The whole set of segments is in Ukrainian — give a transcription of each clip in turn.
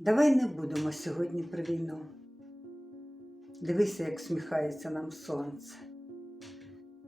Давай не будемо сьогодні про війну. Дивися, як сміхається нам сонце.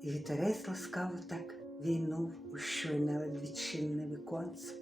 І вітерець ласкаво так війнув у щойне ледь відчинне віконце.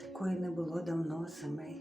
Такої не було давно зими,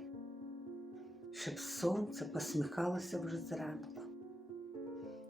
щоб сонце посміхалося вже зранку.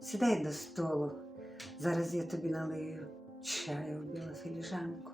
Сідай до столу, зараз я тобі налию чаю в білу філіжанку.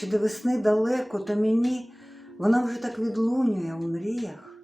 Ще до весни далеко, то мені вона вже так відлунює у мріях.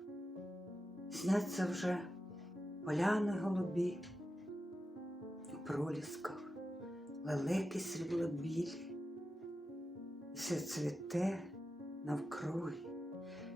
Сняться вже поляни голубі, у пролісках, лелеки сріблобілі, все цвіте навкруги,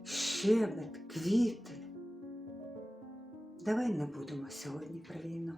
щебет, квіти. Давай не будемо сьогодні про війну.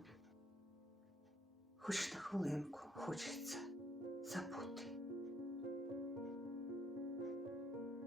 Хоч на хвилинку хочеться.